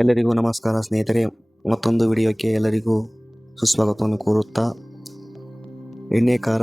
ಎಲ್ಲರಿಗೂ ನಮಸ್ಕಾರ ಸ್ನೇಹಿತರೆ. ಮತ್ತೊಂದು ವಿಡಿಯೋಕ್ಕೆ ಎಲ್ಲರಿಗೂ ಸುಸ್ವಾಗತವನ್ನು ಕೋರುತ್ತಾ ಎಣ್ಣೆ ಖಾರ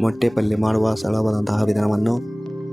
ಮೊಟ್ಟೆ ಪಲ್ಯ ಮಾಡುವ ಸರಳವಾದಂತಹ ವಿಧಾನವನ್ನು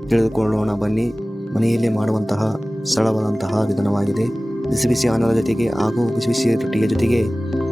ತಿಳಿದುಕೊಳ್ಳೋಣ. ಬನ್ನಿ, ಮನೆಯಲ್ಲೇ ಮಾಡುವಂತಹ ಸರಳವಾದಂತಹ ವಿಧಾನವಾಗಿದೆ. ಬಿಸಿ ಬಿಸಿ ಅನ್ನದ ಜೊತೆಗೆ ಹಾಗೂ ಬಿಸಿ ಬಿಸಿ ರೊಟ್ಟಿಯ ಜೊತೆಗೆ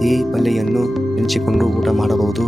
ಈ ಪಲ್ಯವನ್ನು ನೆನೆಸಿಕೊಂಡು ಊಟ ಮಾಡಬಹುದು.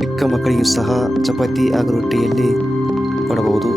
ಚಿಕ್ಕ ಮಕ್ಕಳಿಗೂ ಸಹ ಚಪಾತಿ ಹಾಗೂ ರೊಟ್ಟಿಯಲ್ಲಿ ಕೊಡಬಹುದು.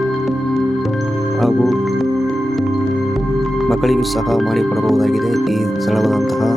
ಹಾಗೂ ಮಕ್ಕಳಿಗೂ ಸಹ ಮಾಡಿಕೊಡಬಹುದಾಗಿದೆ ಈ ಸರಳವಾದಂತಹ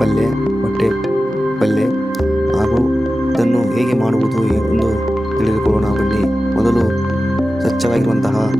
ಪಲ್ಯ, ಮೊಟ್ಟೆ ಪಲ್ಯ. ಹಾಗೂ ಇದನ್ನು ಹೇಗೆ ಮಾಡುವುದು ಎಂದು ತಿಳಿದುಕೊಳ್ಳೋಣ. ಬನ್ನಿ. ಮೊದಲು ಸ್ವಚ್ಛವಾಗಿರುವಂತಹ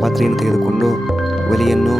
ಪಾತ್ರೆಯನ್ನು ತೆಗೆದುಕೊಂಡು ಒಲೆಯನ್ನು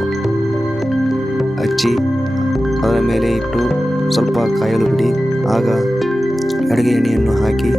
ಹಚ್ಚಿ ಅದರ ಮೇಲೆ ಇಟ್ಟು ಸ್ವಲ್ಪ ಕಾಯಲು ಬಿಡಿ. ಆಗ ಅಡುಗೆ ಎಣ್ಣೆಯನ್ನು ಹಾಕಿ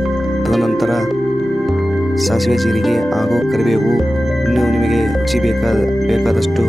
ಅದನಂತರ ಸಾಸಿವೆ ಜೀರಿಗೆ ಹಾಗೂ ಕರಿಬೇವು ಇನ್ನು ನಿಮಗೆ ಹೆಚ್ಚಿ ಬೇಕಾದ, ಬೇಕಾದಷ್ಟು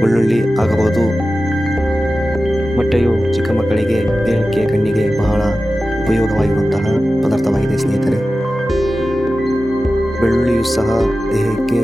ಬೆಳ್ಳುಳ್ಳಿ ಆಗಬಹುದು. ಮೊಟ್ಟೆಯು ಚಿಕ್ಕ ಮಕ್ಕಳಿಗೆ ದೇಹಕ್ಕೆ ಕಣ್ಣಿಗೆ ಬಹಳ ಉಪಯೋಗವಾಗಿರುವಂತಹ ಪದಾರ್ಥವಾಗಿದೆ, ಸ್ನೇಹಿತರೆ. ಬೆಳ್ಳುಳ್ಳಿಯು ಸಹ ದೇಹಕ್ಕೆ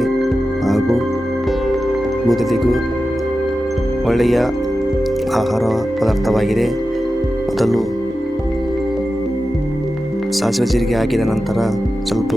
ಹಾಗೂ ಕೂದಲಿಗೂ ಒಳ್ಳೆಯ ಆಹಾರ ಪದಾರ್ಥವಾಗಿದೆ. ಮೊದಲು ಸಾಸಿವೆ ಜೀರಿಗೆ ಹಾಕಿದ ನಂತರ ಸ್ವಲ್ಪ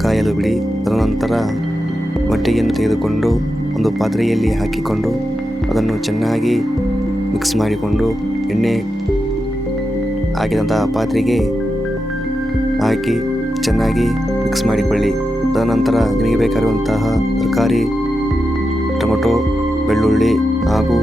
ಕಾಯಲು ಬಿಡಿ. ತದನಂತರ ಮೊಟ್ಟೆಯನ್ನು ತೆಗೆದುಕೊಂಡು ಒಂದು ಪಾತ್ರೆಯಲ್ಲಿ ಹಾಕಿಕೊಂಡು ಅದನ್ನು ಚೆನ್ನಾಗಿ ಮಿಕ್ಸ್ ಮಾಡಿಕೊಂಡು ಎಣ್ಣೆ ಹಾಕಿದಂತಹ ಪಾತ್ರೆಗೆ ಹಾಕಿ ಚೆನ್ನಾಗಿ ಮಿಕ್ಸ್ ಮಾಡಿಕೊಳ್ಳಿ. ತದನಂತರ ನಿಮಗೆ ಬೇಕಾಗಿರುವಂತಹ ತರಕಾರಿ, ಟೊಮೊಟೊ, ಬೆಳ್ಳುಳ್ಳಿ ಹಾಗೂ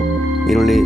ಈರುಳ್ಳಿ,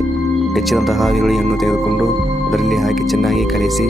ಹೆಚ್ಚಿದಂತಹ ಈರುಳ್ಳಿಯನ್ನು ತೆಗೆದುಕೊಂಡು ಅದರಲ್ಲಿ ಹಾಕಿ ಚೆನ್ನಾಗಿ ಕಲಿಸಿ.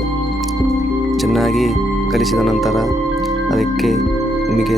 ಚೆನ್ನಾಗಿ ಕಲಿಸಿದ ನಂತರ ಅದಕ್ಕೆ ನಿಮಗೆ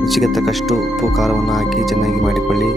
ರುಚಿಗೆ ತಕ್ಕಷ್ಟು ಉಪ್ಪು ಖಾರವನ್ನು ಹಾಕಿ ಚೆನ್ನಾಗಿ ಮಾಡಿಕೊಳ್ಳಿ.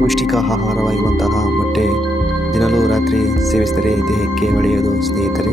ಪೌಷ್ಟಿಕ ಆಹಾರವಾಗಿರುವಂತಹ ಮೊಟ್ಟೆ ದಿನಲೂ ರಾತ್ರಿ ಸೇವಿಸಿದರೆ ದೇಹಕ್ಕೆ ಒಳ್ಳೆಯದು, ಸ್ನೇಹಿತರೆ.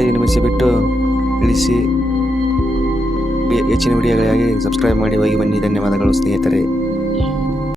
ಐದು ನಿಮಿಷ ಬಿಟ್ಟು ಇಳಿಸಿ ಹೆಚ್ಚಿನ ವಿಡಿಯೋಗಳಿಗಾಗಿ ಸಬ್ಸ್ಕ್ರೈಬ್ ಮಾಡಿ, ಹೋಗಿ ಬನ್ನಿ. ಧನ್ಯವಾದಗಳು, ಸ್ನೇಹಿತರೆ.